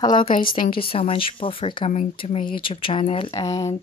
Hello guys, thank you so much po for coming to my YouTube channel and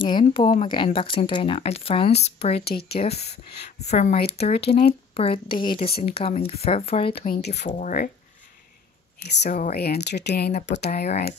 ngayon po mag-unboxing tayo ng advance birthday gift for my 39th birthday this incoming February 24. Eh, so, ayan, 39 na po tayo at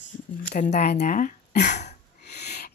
tanda na.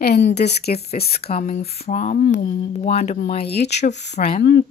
and this gift is coming from one of my YouTube friend.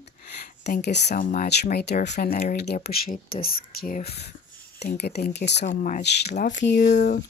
Thank you so much, my dear friend. I really appreciate this gift. Thank you, thank you so much. Love you.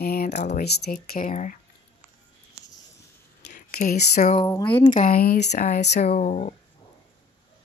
And always take care. Okay, so, ngayon guys, uh, so,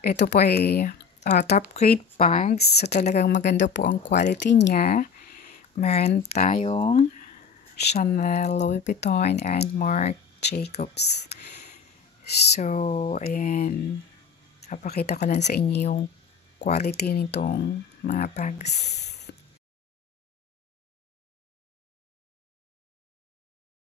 ito po ay uh, top grade bags. So, talagang maganda po ang quality niya. Meron tayong Chanel, Louis Vuitton, and Marc Jacobs. So, ayan. Papakita ko lang sa inyo yung quality nitong mga bags.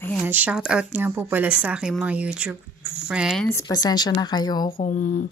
Ayan, shout out nga po pala sa aking mga YouTube friends. Pasensya na kayo kung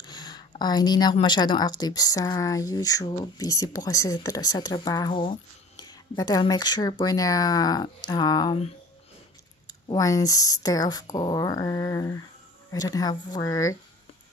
uh, hindi na ako masyadong active sa YouTube. Busy po kasi sa, tra sa trabaho. But I'll make sure po na um, once day off ko or I don't have work,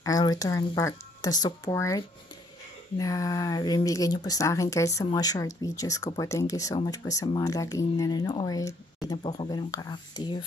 I'll return back the support na binibigay niyo po sa akin kahit sa mga short videos ko po. Thank you so much po sa mga laging nanonood. Hindi na po ako ganun ka-active.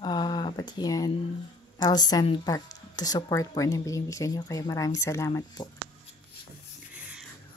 Uh, but yan, I'll send back the support po na binibigay nyo. Kaya maraming salamat po.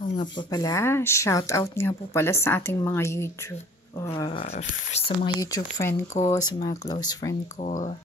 O nga po pala, shout out nga po pala sa ating mga YouTube, uh, sa mga YouTube friend ko, sa mga close friend ko.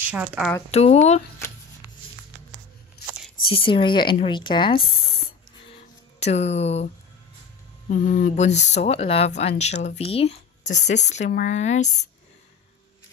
Shout out to Cici Rhea Enriquez, to um, Bunso, Love Angel V, to Sis Limers,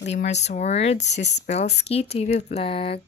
Limers Word, Sis Belsky TV Vlog,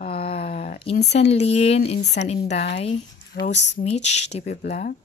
uh, Insan Lin, Insan Inday, Rose Mitch TV Vlog,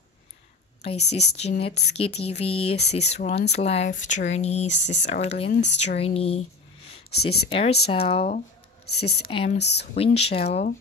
kay Sis Janetsky TV, Sis Ron's Life Journey, Sis Arlene's Journey, Sis Aircel, Sis M's Winchell,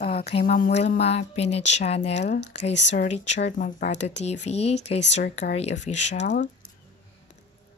uh, kay Ma'am Wilma Pinet Channel, kay Sir Richard Magbato TV, kay Sir Kari Official,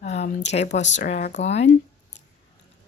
um, kay Boss Aragon,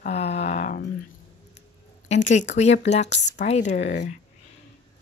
um, and kay Kuya Black Spider,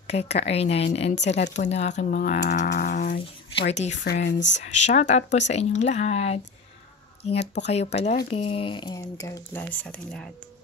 kay Ka-Arnan, and sa lahat po ng aking mga YT friends. Shout out po sa inyong lahat. Ingat po kayo palagi, and God bless sa ating lahat.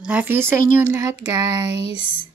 Love you sa inyo lahat, guys.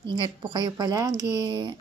Ingat po kayo palagi.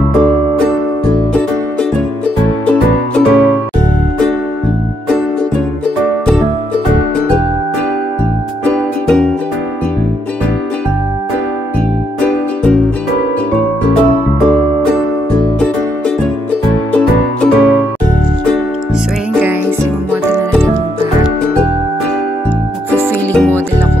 role model ako.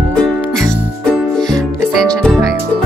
Pasensya na kayo.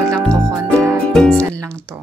Walang kukontra. Minsan lang to.